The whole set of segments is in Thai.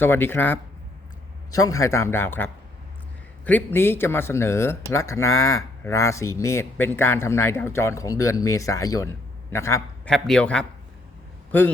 สวัสดีครับ ช่องถ่ายตามดาวครับ คลิปนี้จะมาเสนอลัคนาราศีเมษเป็นการทำนายดาวจรของเดือนเมษายนนะครับแป๊บเดียวครับเพิ่ง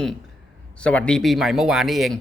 สวัสดีปีใหม่เมื่อวานนี้เอง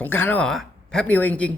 สงการแล้วเหรอแป๊บเดียวเองจริง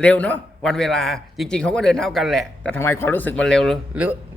เร็วเนาะวันเวลาจริง ๆเขาก็เดินเท่ากันแหละ แต่ทำไมความรู้สึกมันเร็วหรือ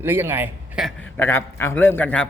หรือยังไงนะครับเอาเริ่มกันครับ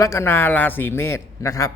ลัคนาราศีเมษนะครับ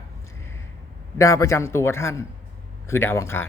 ดาวประจำตัวท่าน คือดาวอังคาร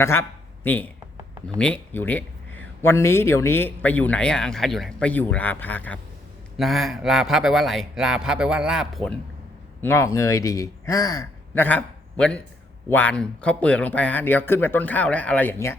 นะครับ นี่ตรงนี้อยู่นี้ วันนี้เดี๋ยวนี้ไปอยู่ไหนอะอังคารอยู่ไหน ไปอยู่ลาภาครับนะฮะลาภาแปว่าอะไรลาภาแปว่าลาภผล งอกเงยดีฮ่านะครับ เหมือนหวานเขาเปลือกลงไปฮะเดี๋ยวขึ้นไปต้นข้าวแล้วอะไรอย่างเงี้ย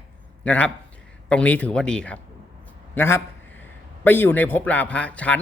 นะครับ ตรงนี้ถือว่าดีครับนะครับ ไปอยู่ในภพลาภะฉัน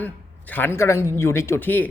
ฉันกำลังอยู่ในจุดที่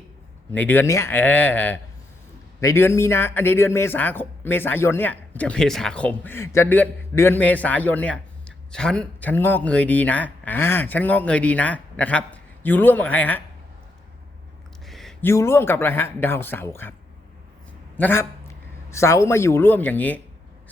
ในเดือนเนี้ย เออ ในเดือนมีนาในเดือนเมษาเมษายนเนี่ยจะเมษาคม จะเดือนเดือนเมษายนเนี่ยฉันฉันงอกเงยดีนะอ่าฉันงอกเงยดีนะนะครับ อยู่ร่วมกับใครฮะอยู่ร่วมกับอะไรฮะ ดาวเสาร์ครับนะครับ เสาร์มาอยู่ร่วมอย่างนี้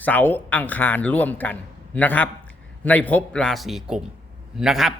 เสาร์อังคารร่วมกันนะครับ ในภพราศีกลุ่มนะครับ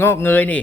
งอกเงยนี่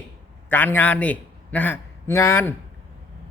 การงานนี่นะฮะงาน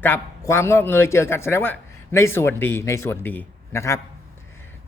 กับความงอกเงยเจอกันแสดงว่า ในส่วนดีในส่วนดีนะครับ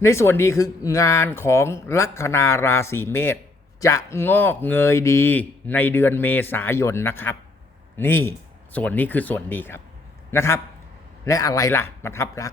ในส่วนดีคืองานของลัคนาราศีเมษจะงอกเงยดีในเดือนเมษายนนะครับ นี่ส่วนนี้คือส่วนดีครับนะครับ และอะไรล่ะมาทับรัก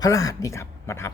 พระรหัสนี่ครับมาทับ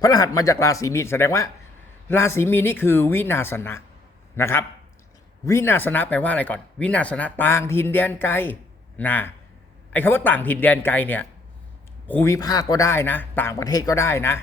พระรหัสมาจากราศีมีนแสดงว่า ราศีมีนนี่คือวินาศนะนะครับ วินาศนะแปลว่าอะไรก่อน วินาศนะต่างถิ่นแดนไกลนะ คำว่าต่างถิ่นแดนไกลเนี่ยภูมิภาคก็ได้นะ ต่างประเทศก็ได้นะ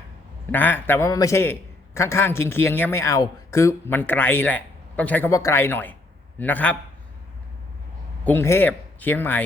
นะฮะแต่ว่ามันไม่ใช่ข้างๆเคียงๆเงี้ยไม่เอา คือมันไกลแหละ ต้องใช้คำว่าไกลหน่อยนะครับ กรุงเทพเชียงใหม่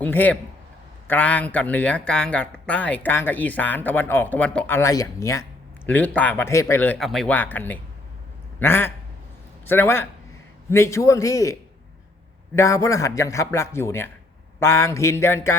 กรุงเทพกลางกับเหนือกลางกับใต้กลางกับอีสานตะวันออกตะวันตกอะไรอย่างเงี้ย หรือต่างประเทศไปเลยเอาไม่ว่ากันนี่นะฮะแสดงว่าในช่วงที่ดาวพฤหัสยังทับลักอยู่เนี่ย ต่างถิ่นแดนไกล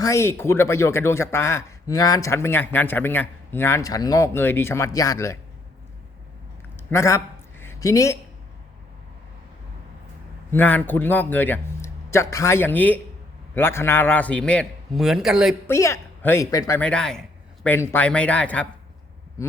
ให้คุณประโยชน์กับดวงชะตา งานฉันเป็นไง งานฉันเป็นไง งานฉันงอกเงยดีชะมัดญาติเลยนะครับ ทีนี้ งานคุณงอกเงยเนี่ยจะทายอย่างนี้ลัคนาราศีเมษเหมือนกันเลยเปี้ยเฮ้ย เป็นไปไม่ได้ เป็นไปไม่ได้ครับ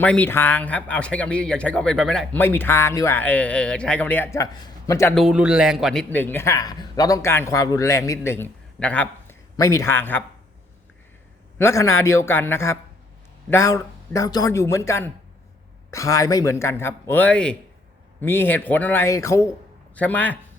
ไม่มีทางครับ เอาใช้คำนี้อย่าใช้ก็เป็นไปไม่ได้ ไม่มีทางดีกว่าเออเออใช้คำนี้จะมันจะดูรุนแรงกว่านิดหนึ่งเราต้องการความรุนแรงนิดหนึ่ง นะครับ ไม่มีทางครับ ลัคนาเดียวกันนะครับ ดาวดาวจรอยู่เหมือนกัน ทายไม่เหมือนกันครับ เอ้ย มีเหตุผลอะไรเขาใช่ไหม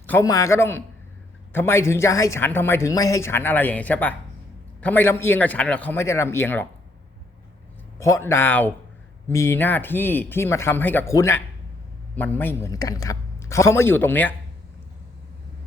เขามาก็ต้องทำไมถึงจะให้ฉันทำไมถึงไม่ให้ฉันอะไรอย่างนี้ใช่ปะทำไมลำเอียงกับฉันหรอเขาไม่ได้ลำเอียงหรอก เพราะดาวมีหน้าที่ที่มาทำให้กับคุณอะมันไม่เหมือนกันครับ เขามาอยู่ตรงเนี้ย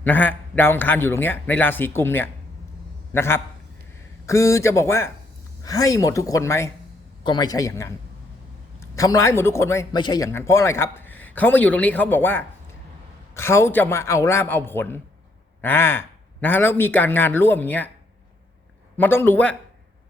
นะฮะดาวอังคารอยู่ตรงเนี้ยในราศีกุมเนี่ย นะครับ คือจะบอกว่าให้หมดทุกคนไหมก็ไม่ใช่อย่างนั้นทำร้ายหมดทุกคนไหมไม่ใช่อย่างนั้น เพราะอะไรครับเขามาอยู่ตรงนี้เขาบอกว่าเขาจะมาเอาลาบเอาผลอ่านะฮะแล้วมีการงานร่วมอย่างเงี้ยมันต้องดูว่า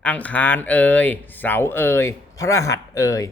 อังคารเอ่ยเสาร์เอ่ยพระรหัสเอ่ย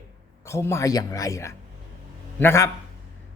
เขามาอย่างไรล่ะนะครับ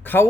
เขา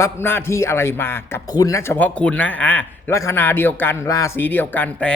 รับหน้าที่อะไรมากับคุณนะ เฉพาะคุณนะอ่าลัคนาเดียวกัน ราศีเดียวกันแต่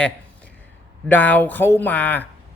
ดาวเขามา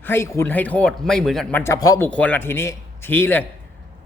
ให้คุณให้โทษไม่เหมือนกัน มันเฉพาะบุคคลละทีนี้ ชี้เลย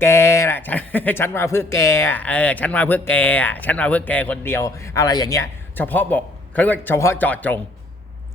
แกละฉันฉันมาเพื่อแกอะเออฉันมาเพื่อแกอะฉันมาเพื่อแกคนเดียว อะไรอย่างเงี้ย เฉพาะบอกเขาเรียกว่าเฉพาะเจาะจง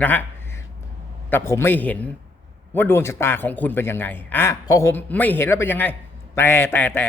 นะฮะแต่ผมไม่เห็นว่าดวงชะตาของคุณเป็นยังไงอะพอผมไม่เห็นแล้วเป็นยังไง แต่แต่แต่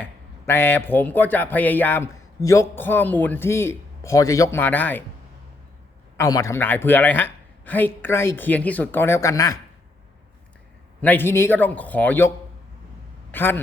แต่ผมก็จะพยายาม ยกข้อมูลที่พอจะยกมาได้ เอามาทำนายเพื่ออะไรฮะ ให้ใกล้เคียงที่สุดก็แล้วกันนะ ในที่นี้ก็ต้องขอยกท่าน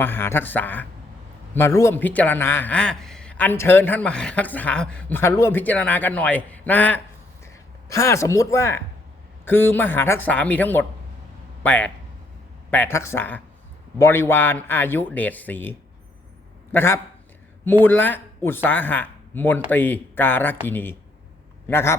มหาทักษะมาร่วมพิจารณาฮะอัญเชิญท่านมหาทักษะมาร่วมพิจารณากันหน่อยนะฮะถ้าสมมุติว่าคือมหาทักษะมีทั้งหมด 8 8 ทักษะบริวารอายุเดชสีนะครับ มูลละอุตสาหะมนตรีการกินีนะครับ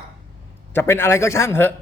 จะเป็นอะไรก็ช่างเหอะ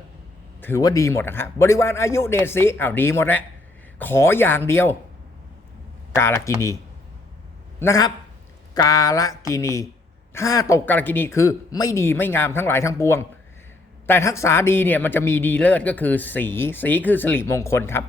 ถือว่าดีหมดนะครับบริวารอายุเดชสีอ้าวดีหมดแหละขออย่างเดียว กาลกินีนะครับ กาลกินี ถ้าตกกาลกินีคือไม่ดีไม่งามทั้งหลายทั้งปวง แต่ทักษะดีเนี่ยมันจะมีดีเลิศก็คือสี สีคือสิริมงคลครับ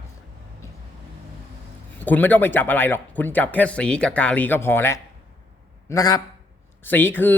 คุณไม่ต้องไปจับอะไรหรอก คุณจับแค่สีกับกาลีก็พอแล้ว นะครับ สีคือ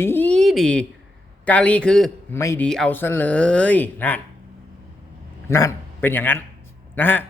ดีดีกาลีคือไม่ดีเอาซะเลยนั่นนั่นเป็นอย่างนั้นนะฮะ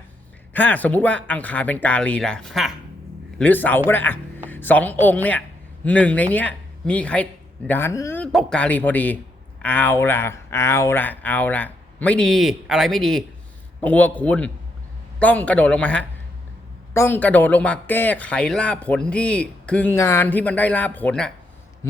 ถ้าสมมุติว่าอังคารเป็นกาลีล่ะฮะหรือเสาก็ได้อะสององค์เนี่ยหนึ่งในเนี้ยมีใครดันตกกาลีพอดี เอาล่ะ เอาล่ะ เอาล่ะ ไม่ดีอะไรไม่ดี ตัวคุณต้องกระโดดลงมาฮะ ต้องกระโดดลงมาแก้ไขล่าผลที่คืองานที่มันได้ล่าผลน่ะ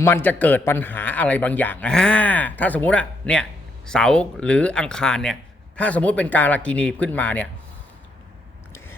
มันจะเกิดปัญหาอะไรบางอย่างอ่าถ้าสมมุติอะเนี่ยเสาหรืออังคารเนี่ย ถ้าสมมุติเป็นการากินีขึ้นมาเนี่ย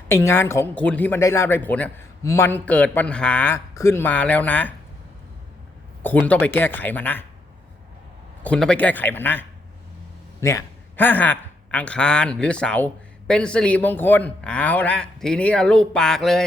ไองานของคุณที่มันได้ลาบได้ผลเนี่ยมันเกิดปัญหาขึ้นมาแล้วนะ คุณต้องไปแก้ไขมันนะ คุณต้องไปแก้ไขมันนะ เนี่ย ถ้าหากอังคารหรือเสา เป็นสิริมงคลเอาละทีนี้รูปปากเลย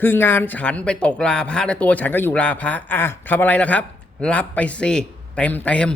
คืองานฉันไปตกลาพระและตัวฉันก็อยู่ลาพระอะทำอะไรล่ะครับ รับไปสิเต็มเต็ม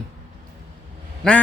นะ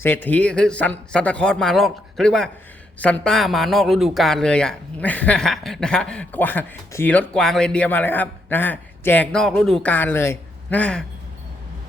เศรษฐีคือซันซันตาคอสมารอกเขาเรียกว่าซันต้ามานอกฤดูกาลเลยอะนะฮะกวางขี่รถกวางเรนเดียมาเลยครับนะฮะแจกนอกฤดูกาลเลยนะ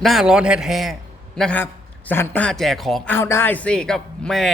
หน้าร้อนแท้ๆนะครับซานต้าแจกของอ้าวได้สิก็แม่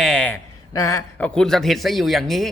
นะฮะคุณสถิตซะอยู่อย่างนี้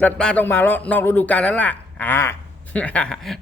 ซานต้าต้องมาแล้วนอกฤดูกาลแล้วล่ะ อ่า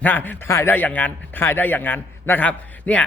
นะถ่ายได้อย่างนั้นถ่ายได้อย่างนั้นนะครับ เนี่ย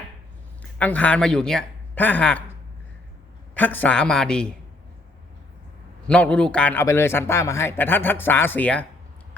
อังคารมาอยู่เงี้ยถ้าหากทักษามาดี นอกฤดูกาลเอาไปเลยซันต้ามาให้ แต่ถ้าทักษาเสีย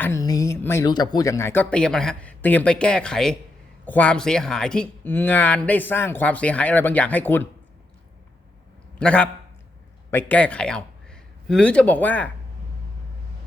อันนี้ไม่รู้จะพูดยังไง ก็เตรียมนะฮะเตรียมไปแก้ไขความเสียหายที่งานได้สร้างความเสียหายอะไรบางอย่างให้คุณนะครับ ไปแก้ไขเอา หรือจะบอกว่า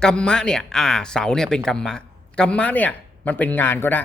กรรมะเนี่ย อ่า เสาเนี่ยเป็นกรรมะ กรรมะเนี่ย มันเป็นงานก็ได้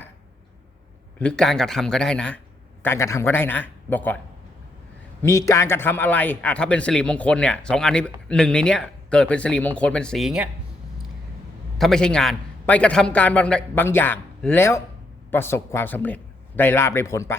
หรือการกระทำก็ได้นะ การกระทำก็ได้นะ บอกก่อน มีการกระทำอะไรอะถ้าเป็นสิริมงคลเนี่ยสองอันนี้หนึ่งในเนี้ย เกิดเป็นสิริมงคลเป็นสีเงี้ยถ้าไม่ใช่งาน ไปกระทำการบางบางอย่าง แล้วประสบความสำเร็จได้ลาบได้ผลไป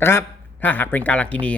นะครับ ถ้าหากเป็นการลกินี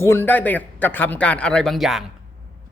คุณได้ไปกระทำการอะไรบางอย่าง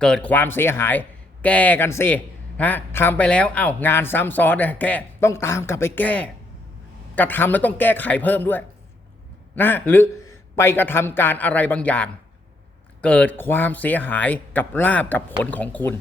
เกิดความเสียหาย แก้กันสิฮะทำไปแล้วเอ้างานซ้ำซ้อนเนี่ยแก้ต้องตามกลับไปแก้ กระทำแล้วต้องแก้ไขเพิ่มด้วยนะหรือไปกระทำการอะไรบางอย่าง เกิดความเสียหายกับลาบกับผลของคุณ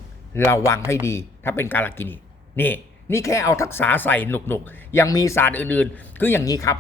ระวังให้ดี ถ้าเป็นการลกินีนี่ นี่แค่เอาทักษะใส่หนุกๆ ยังมีศาสตร์อื่นๆ คืออย่างนี้ครับ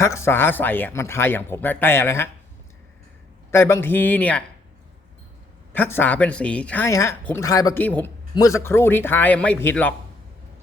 ทักษะใส่อะมันทายอย่างผมได้แต่เลยฮะแต่บางทีเนี่ย ทักษะเป็นสีใช่ฮะ ผมทายเมื่อกี้ผม เมื่อสักครู่ที่ทายไม่ผิดหรอก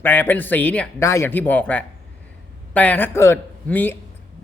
แต่เป็นสีเนี่ยได้อย่างที่บอกแหละ แต่ถ้าเกิดมี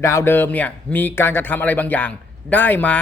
ดาวเดิมเนี่ยมีการกระทำอะไรบางอย่าง ได้มา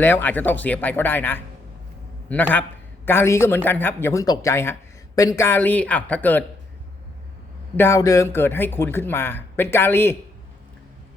แล้วอาจจะต้องเสียไปก็ได้นะนะครับ กาลีก็เหมือนกันครับ อย่าเพิ่งตกใจฮะเป็นกาลีอ้าวถ้าเกิด ดาวเดิมเกิดให้คุณขึ้นมา เป็นกาลี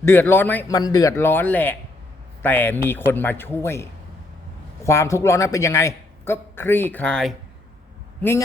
เดือดร้อนไหมมันเดือดร้อนแหละ แต่มีคนมาช่วย ความทุกข์ร้อนนั้นเป็นยังไง ก็คลี่คลาย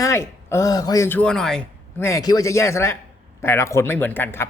ง่าย ๆ เออเขายังชั่วหน่อยแม่คิดว่าจะแย่ซะแล้วแต่ละคนไม่เหมือนกันครับ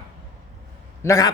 นะครับ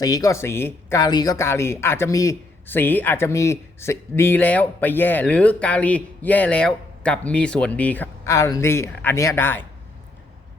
สีก็สีกาลีก็กาลี อาจจะมีสีอาจจะมีดีแล้วไปแย่หรือกาลีแย่แล้วกับมีส่วนดีอันนี้อันนี้ได้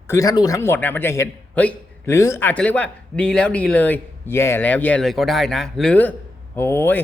คือถ้าดูทั้งหมดเนี่ยมันจะเห็นเฮ้ยหรืออาจจะเรียกว่าดีแล้วดีเลย แย่แล้วแย่เลยก็ได้นะ หรือโอ้ย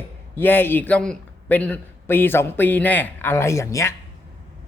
แย่อีกต้องเป็น ปีสองปีแน่อะไรอย่างเงี้ย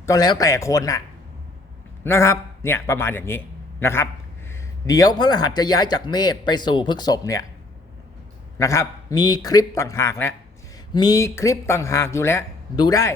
ก็แล้วแต่คนน่ะนะครับ เนี่ยประมาณอย่างนี้นะครับ เดี๋ยวพระรหัสจะย้ายจากเมษไปสู่พฤกษภเนี่ยนะครับ มีคลิปต่างหากแล้วมีคลิปต่างหากอยู่แล้ว ดูได้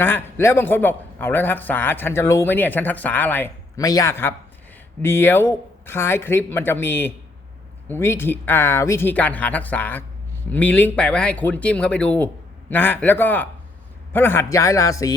นะฮะแล้วบางคนบอกเอาแล้วทักษะฉันจะรู้ไหมเนี่ยฉันทักษะอะไรไม่ยากครับ เดี๋ยวท้ายคลิปมันจะมีวิธีอ่าวิธีการหาทักษะ มีลิงก์แปะไว้ให้คุณจิ้มเข้าไปดู นะฮะแล้วก็พระรหัสย้ายราศี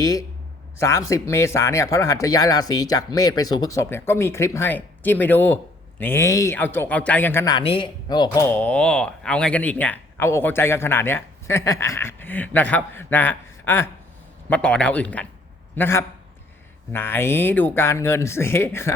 30 เมษาเนี่ยพระรหัสจะย้ายราศีจากเมษไปสู่พฤษภเนี่ยก็มีคลิปให้จิ้มไปดู นี่เอาจกเอาใจกันขนาดนี้โอ้โหเอาไงกันอีกเนี่ยเอาอกเอาใจกันขนาดเนี้ยนะครับนะฮะอะมาต่อดาวอื่นกันนะครับ ไหนดูการเงินสิ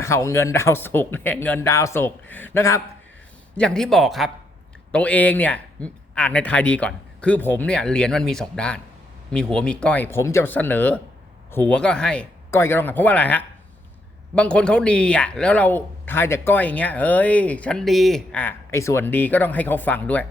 เอาเงินดาวศุกร์เนี่ยเงินดาวศุกร์นะครับ อย่างที่บอกครับ ตัวเองเนี่ยอ่านในไทยดีก่อน คือผมเนี่ยเหรียญมันมีสองด้าน มีหัวมีก้อย ผมจะเสนอ หัวก็ให้ก้อยก็ต้องให้เพราะว่าอะไรฮะบางคนเขาดีอะ แล้วเราทายแต่ก้อยอย่างเงี้ยเฮ้ยฉันดีอะไอ้ส่วนดีก็ต้องให้เขาฟังด้วย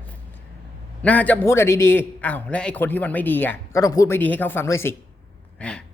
น่าจะพูดแต่ดีๆอ้าวแล้วไอ้คนที่มันไม่ดีอะก็ต้องพูดไม่ดีให้เขาฟังด้วยสิ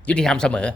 ยุติธรรมเสมอ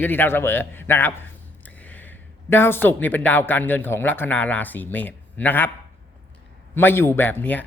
ยุติธรรมเสมอนะครับ ดาวศุกร์นี่เป็นดาวการเงินของลัคนาราศีเมษนะครับ มาอยู่แบบเนี้ย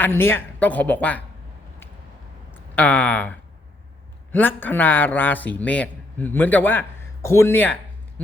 อันเนี้ยต้องขอบอกว่าลัคนาราศีเมษเหมือนกับว่า คุณเนี่ย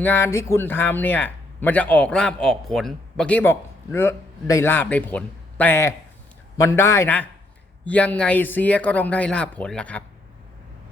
งานที่คุณทำเนี่ย มันจะออกราบออกผลเมื่อกี้บอกได้ลาบได้ผล แต่มันได้นะ ยังไงเสียก็ต้องได้ลาบผลล่ะครับ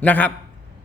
นะครับ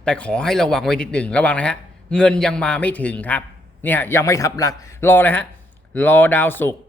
แต่ขอให้ระวังไว้นิดหนึ่งระวังนะฮะ เงินยังมาไม่ถึงครับ เนี่ยยังไม่ทับหลักรอเลยฮะรอดาวศุกร์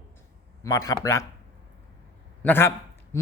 มาทับหลักนะครับ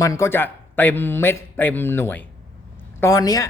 มันก็จะเต็มเม็ดเต็มหน่วย ตอนเนี้ย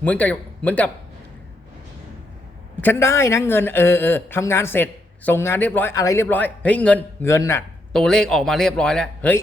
เหมือนกับเหมือนกับฉันได้นะเงินเออเออทำงานเสร็จ ส่งงานเรียบร้อยอะไรเรียบร้อยเฮ้ยเงินเงินน่ะ ตัวเลขออกมาเรียบร้อยแล้วเฮ้ย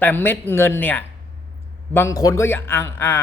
แต่เม็ดเงินเนี่ยบางคนก็ยังอ่างอา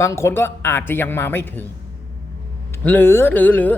บางคนก็อาจจะยังมาไม่ถึง หรือหรือหรือ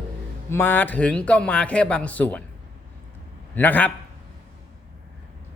มาถึงก็มาแค่บางส่วนนะครับ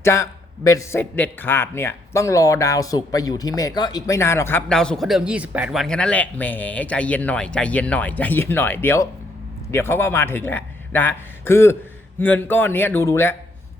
จะ เบ็ดเสร็จเด็ดขาดเนี่ยต้องรอดาวศุกร์ไปอยู่ที่เมษก็อีกไม่นานหรอกครับ ดาวศุกร์เขาเดิม 28 วันแค่นั้นแหละแหมใจเย็นหน่อยใจเย็นหน่อยใจเย็นหน่อยเดี๋ยว เดี๋ยวเขาก็มาถึงแหล้วนะฮะคือเงินก้อนนี้ดูดูแล้ว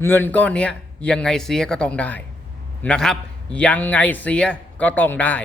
เงินก้อนนี้ยังไงเสียก็ต้องได้นะครับ ยังไงเสียก็ต้องได้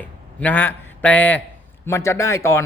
นะฮะแต่มันจะได้ตอน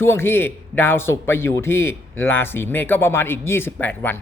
ช่วงที่ดาวศุกร์ไปอยู่ที่ราศีเมษก็ประมาณอีก 28 วัน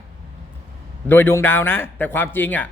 โดยดวงดาวนะ แต่ความจริงอะ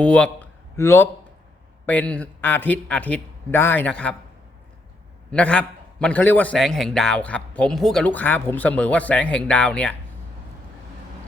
บวกลบเป็นอาทิตย์อาทิตย์ได้นะครับนะครับ มันเขาเรียกว่าแสงแห่งดาวครับ ผมพูดกับลูกค้าผมเสมอว่าแสงแห่งดาวเนี่ย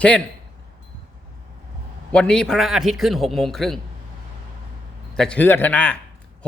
เช่น วันนี้พระอาทิตย์ขึ้นหกโมงครึ่งแต่เชื่อเถอะนะ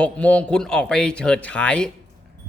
หกโมงคุณออกไปเฉิดฉาย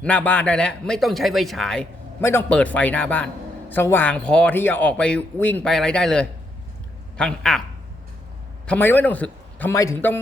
หน้าบ้านได้แล้ว ไม่ต้องใช้ไฟฉาย ไม่ต้องเปิดไฟหน้าบ้าน สว่างพอที่จะออกไปวิ่งไปอะไรได้เลย ทางอะทำไมไม่ต้องถือ ทำไมถึงต้อง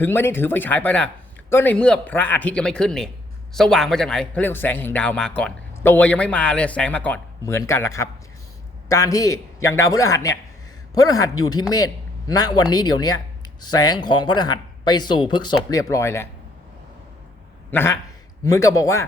ถึงไม่ได้ถือไฟฉายไปล่ะ ก็ในเมื่อพระอาทิตย์ยังไม่ขึ้นนี่ สว่างมาจากไหนเขาเรียกว่าแสงแห่งดาวมาก่อน ตัวยังไม่มาเลยแสงมาก่อนเหมือนกันล่ะครับ การที่อย่างดาวพฤหัสเนี่ยพฤหัสอยู่ที่เมษณวันนี้เดี๋ยวนี้แสงของพฤหัสไปสู่พฤกษภเรียบร้อยแล้วนะฮะเหมือนกับบอกว่า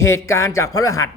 เหตุการณ์จากพฤหัส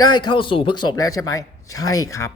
ได้เข้าสู่พฤกษภแล้วใช่ไหม ใช่ครับ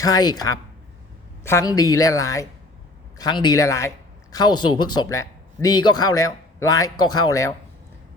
ใช่ครับ ทั้งดีและร้าย ทั้งดีและร้าย เข้าสู่พฤกษภแล้ว ดีก็เข้าแล้ว ร้ายก็เข้าแล้ว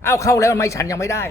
เอ้าเข้าแล้วทำไมฉันยังไม่ได้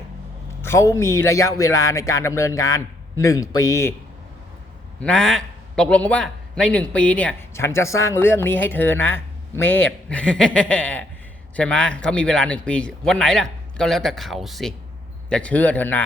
เขามีระยะเวลาในการดำเนินงานหนึ่งปีนะฮะตกลงกันว่าในหนึ่งปีเนี่ยฉันจะสร้างเรื่องนี้ให้เธอนะ เมธใช่ไหมเขามีเวลาหนึ่งปี วันไหนล่ะ ก็แล้วแต่เขาสิจะเชื่อเธอนะ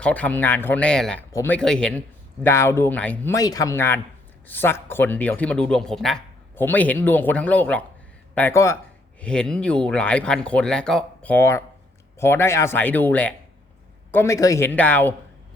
เขาทำงานเขาแน่แหละ ผมไม่เคยเห็นดาวดวงไหนไม่ทำงานสักคนเดียวที่มาดูดวงผมนะ ผมไม่เห็นดวงคนทั้งโลกหรอก แต่ก็เห็นอยู่หลายพันคนแล้วก็พอพอได้อาศัยดูแหละ ก็ไม่เคยเห็นดาว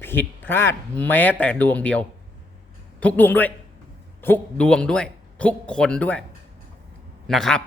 ผิดพลาดแม้แต่ดวงเดียว ทุกดวงด้วย ทุกดวงด้วย ทุกคนด้วยนะครับ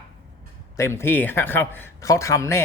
เต็มที่เขาเขาทำแน่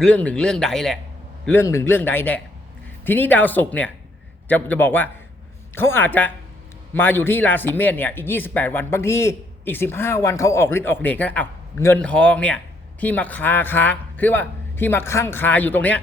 เรื่องหนึ่งเรื่องใดแหละ เรื่องหนึ่งเรื่องใดแน่ทีนี้ดาวศุกร์เนี่ยจะจะบอกว่าเขาอาจจะมาอยู่ที่ราศีเมษเนี่ยอีก 28 วันบางที อีก 15 วันเขาออกฤทธิ์ออกเดชก็อ้าวเงินทองเนี่ยที่มาคาค้างคือว่าที่มาข้างคาอยู่ตรงเนี้ย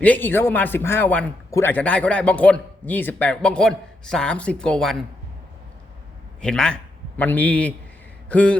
เหลืออีกสักประมาณ 15 วัน คุณอาจจะได้ก็ได้บางคน 28 บางคน 30 กว่าวัน เห็นไหมมันมีคือ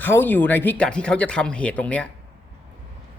เขาอยู่ในพิกัดที่เขาจะทำเหตุตรงเนี้ย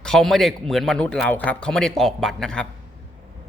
เขาไม่ได้เหมือนมนุษย์เราครับเขาไม่ได้ตอกบัตรนะครับ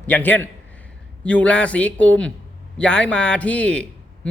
อย่างเช่น อยู่ราศีกุมย้ายมาที่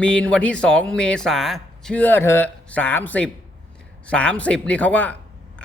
มีนวันที่สองเมษา เชื่อเถอะสามสิบสามสิบนี่เขาก็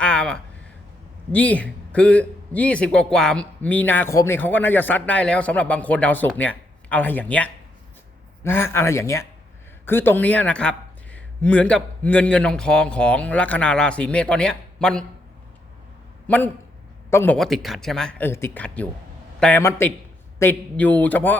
อ่ายี่คือยี่สิบกว่ากว่ามีนาคมเนี่ยเขาก็น่าจะซัดได้แล้วสำหรับบางคนดาวศุกร์เนี่ย อะไรอย่างเงี้ยนะอะไรอย่างเงี้ย คือตรงนี้นะครับ เหมือนกับเงินเงินทองทองของลัคนาราศีเมษตอนเนี้ยมันมันต้องบอกว่าติดขัดใช่ไหมเออติดขัดอยู่ แต่มันติดติดอยู่เฉพาะ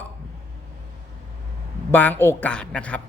บางโอกาสนะครับ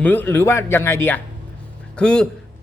หรือหรือว่ายังไงเดียคือ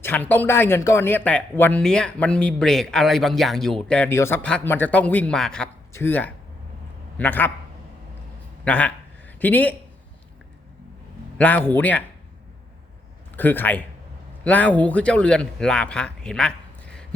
ฉันต้องได้เงินก้อนนี้แต่วันนี้มันมีเบรกอะไรบางอย่างอยู่ แต่เดี๋ยวสักพักมันจะต้องวิ่งมาครับ เชื่อนะครับนะฮะทีนี้ราหูเนี่ย คือใครลาหูคือเจ้าเรือนลาภะเห็นไหม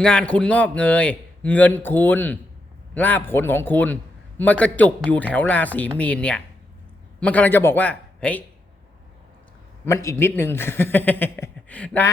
งานคุณงอกเงย เงินคุณลาผลของคุณ มันกระจุกอยู่แถวราศีมีนเนี่ย มันกำลังจะบอกว่า เฮ้ย มันอีกนิดนึงนะ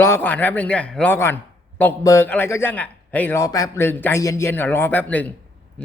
รอก่อนแป๊บหนึ่งเนี่ยรอก่อน ตกเบิกอะไรก็ยังอะเฮ้ยรอแป๊บหนึ่งใจเย็นๆก่อนรอแป๊บหนึ่ง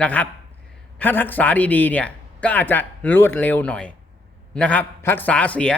นะครับ ถ้าทักษะดีๆ เนี่ย ก็อาจจะรวดเร็วหน่อยนะครับ ทักษะเสีย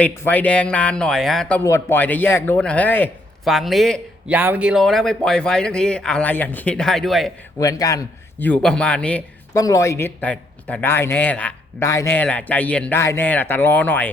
ติดไฟแดงนานหน่อยฮะตำรวจปล่อยแต่แยกโน้นนะเฮ้ยฝั่งนี้ยาวเป็นกิโลแล้วไม่ปล่อยไฟสักทีอะไรอย่างนี้ได้ด้วย เหมือนกันอยู่ประมาณนี้ ต้องรออีกนิดแต่แต่ได้แน่ละได้แน่แหละใจเย็นได้แน่ละแต่รอหน่อย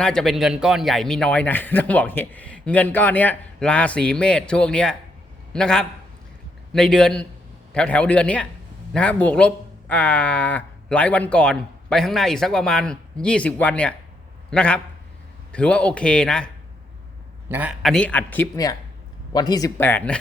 น่าจะเป็นเงินก้อนใหญ่มีน้อยนะ ต้องบอกงี้เงินก้อนเนี้ยราศีเมษช่วงเนี้ยนะครับ ในเดือนแถวแถวเดือนเนี้ยนะฮะบวกลบอ่าหลายวันก่อนไปข้างหน้าอีกสักประมาณ 20 วันเนี่ยนะครับ ถือว่าโอเคนะนะฮะอันนี้อัดคลิปเนี่ยวันที่ 18 นะ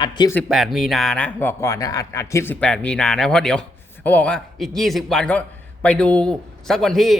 อัดคลิป 18 มีนานะ บอกก่อนนะอัดอัดคลิป 18 มีนานะเพราะเดี๋ยวเขาบอกว่าอีก 20 วันเขาไปดูสักวันที่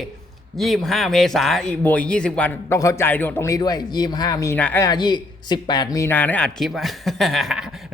25เมษาอีกบวกอีก20วัน ต้องเข้าใจดูตรงนี้ด้วย25มีนาเอ้ยยี่18มีนานะอัดคลิปอะ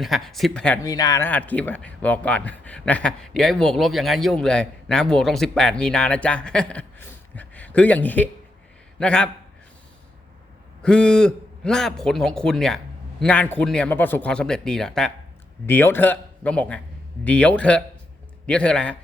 นะ18มีนานะอัดคลิปอะบอกก่อนนะเดี๋ยวให้บวกลบอย่างนั้นยุ่งเลยนะบวกตรง18มีนานะจ๊ะคืออย่างนี้นะครับ คือลาภผลของคุณเนี่ย งานคุณเนี่ยมันประสบความสำเร็จดีแหละแต่เดี๋ยวเธอต้องบอกไงเดี๋ยวเธอเดี๋ยวเธออะไรฮะ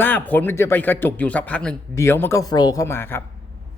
ลาภผลมันจะไปกระจุกอยู่สักพักหนึ่งเดี๋ยวมันก็โฟล์เข้ามาครับ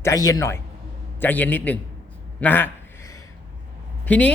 ใจเย็นหน่อย ใจเย็นนิดหนึ่งนะฮะ ทีนี้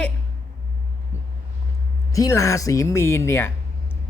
ที่ราศีมีนเนี่ย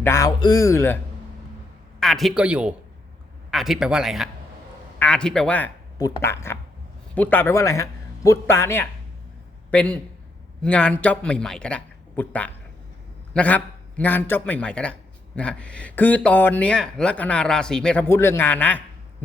ดาวอื้อเลย อาทิตย์ก็อยู่ อาทิตย์แปลว่าอะไรฮะ อาทิตย์แปลว่า ปุตตะครับ ปุตตะแปลว่าอะไรฮะ ปุตตะเนี่ย เป็นงานจ็อบใหม่ ๆ ก็ได้ ปุตตะนะครับ งานจ็อบใหม่ ๆ ก็ได้ นะฮะคือตอนเนี้ยลัคนาราศีเมษถ้าพูดเรื่องงานนะ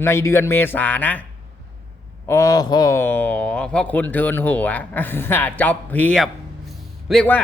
ในเดือนเมษานะโอ้โหเพราะคุณเทินหัวจ็อบเพียบ เรียกว่า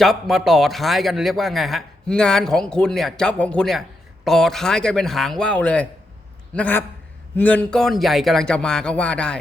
จ็อบมาต่อท้ายกันเรียกว่าไงฮะ งานของคุณเนี่ยจ็อบของคุณเนี่ย ต่อท้ายกันเป็นหางว่าวเลยนะครับ เงินก้อนใหญ่กำลังจะมาก็ว่าได้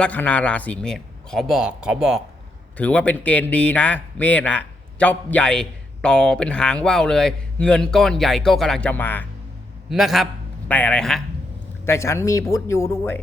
ลัคนาราศีเมษขอบอกขอบอก ถือว่าเป็นเกณฑ์ดีนะ เมษอะจ็อบใหญ่ ต่อเป็นหางว่าวเลย เงินก้อนใหญ่ก็กำลังจะมานะครับ แต่อะไรฮะ แต่ฉันมีพุทธอยู่ด้วย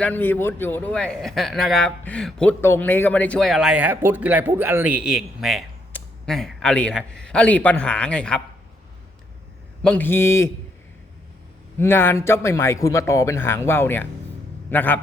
ฉันมีพุทธอยู่ด้วยนะครับ พุทธตรงนี้ก็ไม่ได้ช่วยอะไรฮะพุทธคืออะไรพุทธคืออลีอีกแม่แหม่อลีอะอลีปัญหาไงครับ บางทีงานจ็อบใหม่ ๆ คุณมาต่อเป็นหางว่าวเนี่ยนะครับ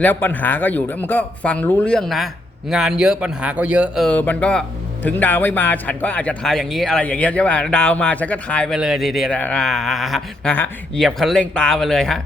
แล้วปัญหาก็อยู่มันก็ฟังรู้เรื่องนะ งานเยอะปัญหาก็เยอะเออ มันก็ ถึงดาวไม่มาฉันก็อาจจะทายอย่างนี้อะไรอย่างเงี้ยใช่ป่ะดาวมาฉันก็ทายไปเลยทีเดียวนะอ่านะฮะเหยียบคันเร่งตามไปเลยฮะ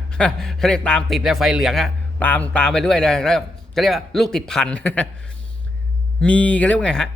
เขาเรียกตามติดในไฟเหลืองฮะตามตามไปด้วยเลยแล้วก็เรียกว่าลูกติดพันมีเขาเรียกว่าไงฮะ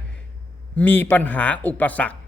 มีปัญหาอุปสรรค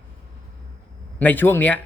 ในช่วงเนี้ย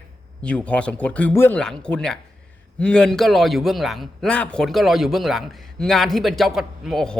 อยู่พอสมควรคือเบื้องหลังคุณเนี่ยเงินก็รออยู่เบื้องหลังลาภผลก็รออยู่เบื้องหลัง งานที่เป็นเจ้าก็โอ้โห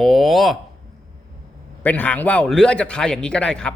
เป็นหางว่าวหรืออาจจะทายอย่างนี้ก็ได้ครับ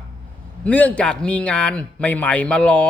เนื่องจากมีงานใหม่ๆ มารอ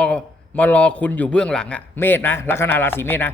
มารอคุณอยู่เบื้องหลังอะเมษนะลัคนาราศีเมษนะ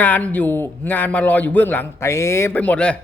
งานอยู่งานมารออยู่เบื้องหลังเต็มไปหมดเลย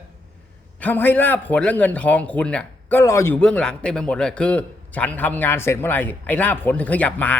ทำให้ลาภผลและเงินทองคุณเนี่ยก็รออยู่เบื้องหลังเต็มไปหมดเลยคือ ฉันทำงานเสร็จเมื่อไหร่ไอ้ลาภผลถึงขยับมา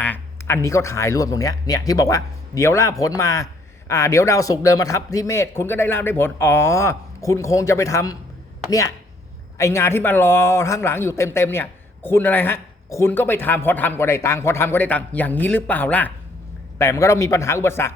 อันนี้ก็ถ่ายรวมตรงเนี้ยเนี่ยที่บอกว่าเดี๋ยวลาภผลมาอ่าเดี๋ยวดาวศุกร์เดินมาทับที่เมษคุณก็ได้ลาภได้ผลอ๋อคุณคงจะไปทำเนี่ยไองานที่มารอทั้งหลังอยู่เต็มๆเนี่ย คุณอะไรฮะ คุณก็ไปทำพอทำก็ได้ตังค์พอทำก็ได้ตังค์อย่างนี้หรือเปล่าล่ะ แต่มันก็ต้องมีปัญหาอุปสรรค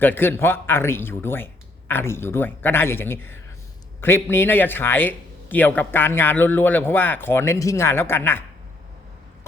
เกิดขึ้นเพราะอาริอยู่ด้วย อาริอยู่ด้วย ก็ได้อย่างนี้ คลิปนี้น่าจะฉายเกี่ยวกับการงานล้วนๆเลยเพราะว่าขอเน้นที่งานแล้วกันนะ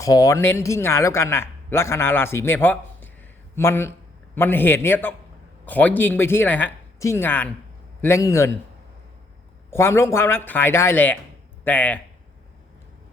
ขอเน้นที่งานแล้วกันนะลัคนาราศีเมษเพราะมันมันเหตุนี้ต้องขอยิงไปที่อะไรฮะ ที่งานและเงิน ความลงความรักถ่ายได้แหละ แต่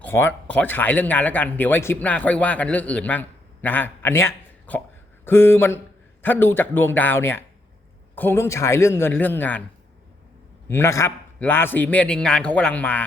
ขอขอฉายเรื่องงานแล้วกัน เดี๋ยวไว้คลิปหน้าค่อยว่ากันเรื่องอื่นมั่งนะฮะอันเนี้ยคือมันถ้าดูจากดวงดาวเนี่ยคงต้องฉายเรื่องเงินเรื่องงานนะครับราศีเมษในงานเขากำลังมา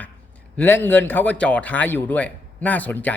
และเงินเขาก็จ่อท้ายอยู่ด้วย น่าสนใจ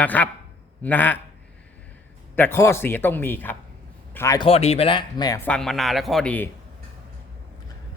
นะครับนะฮะแต่ข้อเสียต้องมีครับ ถ่ายข้อดีไปแล้วแหมฟังมานานแล้วข้อดี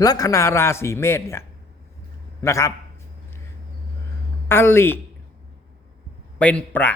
ลัคนาราศีเมษเนี่ยนะครับ อริเป็นประ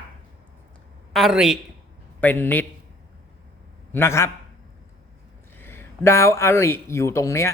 อริเป็นนิดนะครับ ดาวอริอยู่ตรงเนี้ย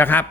นะครับ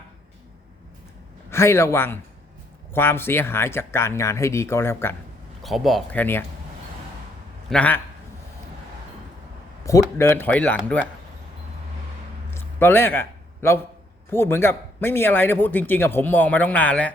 ให้ระวังความเสียหายจากการงานให้ดีก็แล้วกัน ขอบอกแค่นี้นะฮะพุทธเดินถอยหลังด้วย ตอนแรกอะ่ะ เราพูดเหมือนกับ ไม่มีอะไรนะพูดจริง ๆอะผมมองมาต้องนานแล้ว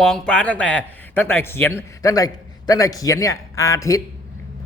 มองปลาตั้งแต่ ตั้งแต่เขียนตั้งแต่ตั้งแต่เขียนเนี่ย อาทิตย์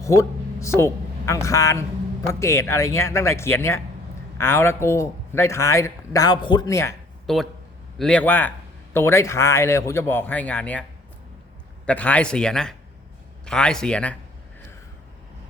พุธศุกร์อังคารพระเกตอะไรเงี้ย ตั้งแต่เขียนเนี้ยเอาละกูได้ทายดาวพุธเนี่ย ตัวเรียกว่าตัวได้ทายเลย ผมจะบอกให้งานเนี้ยแต่ทายเสียนะทายเสียนะ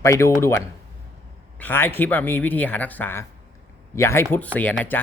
ไปดูด่วน ท้ายคลิปมีวิธีหารักษา อย่าให้พุทธเสียนะจ๊ะ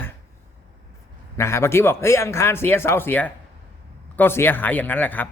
นะฮะเมื่อกี้บอกเฮ้ยอังคารเสียเสาเสีย ก็เสียหายอย่างนั้นแหละครับ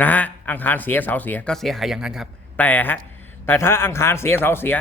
นะฮะอังคารเสียเสาเสียก็เสียหายอย่างนั้นครับ แต่ฮะแต่ถ้าอังคารเสียเสาเสีย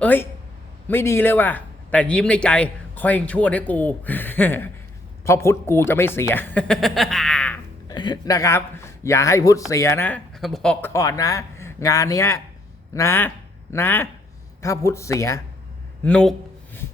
เอ้ย ไม่ดีเลยว่ะแต่ยิ้มในใจคอยชั่วให้กูพราะพุทธกูจะไม่เสียนะครับ อย่าให้พุทธเสียนะ บอกก่อนนะ งานเนี้ยนะนะ ถ้าพุทธเสียหนุก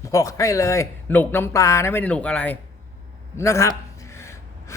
บอกให้เลย หนุกน้ำตานะไม่ได้หนุกอะไรนะครับ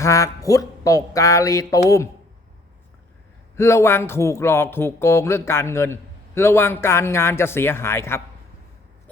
หากพุทธตกกาลีตูม ระวังถูกหลอกถูกโกงเรื่องการเงิน ระวังการงานจะเสียหายครับ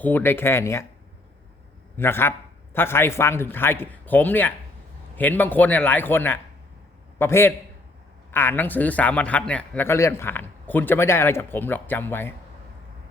พูดได้แค่นี้นะครับ ถ้าใครฟังถึงท้าย ผมเนี่ย เห็นบางคนเนี่ยหลายคนน่ะ ประเภทอ่านหนังสือสามบรรทัดเนี่ยแล้วก็เลื่อนผ่าน คุณจะไม่ได้อะไรจากผมหรอกจำไว้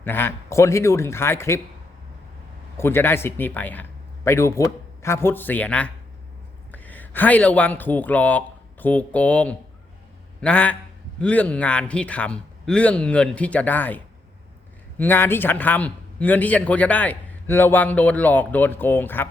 นะฮะคนที่ดูถึงท้ายคลิป คุณจะได้สิทธิ์นี้ไปฮะไปดูพุทธถ้าพุทธเสียนะ ให้ระวังถูกหลอก ถูกโกงนะฮะเรื่องงานที่ทำเรื่องเงินที่จะได้ งานที่ฉันทำเงินที่ฉันควรจะได้ ระวังโดนหลอกโดนโกงครับ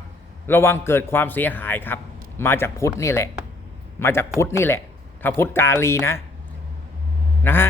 ระวังเกิดความเสียหายครับ มาจากพุทธนี่แหละ มาจากพุทธนี่แหละ ถ้าพุทธกาลีนะนะฮะ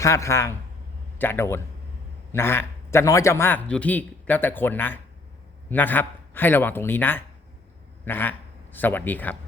ท่าทางจะโดนนะฮะ จะน้อยจะมากอยู่ที่แล้วแต่คนนะนะครับ ให้ระวังตรงนี้นะนะฮะสวัสดีครับ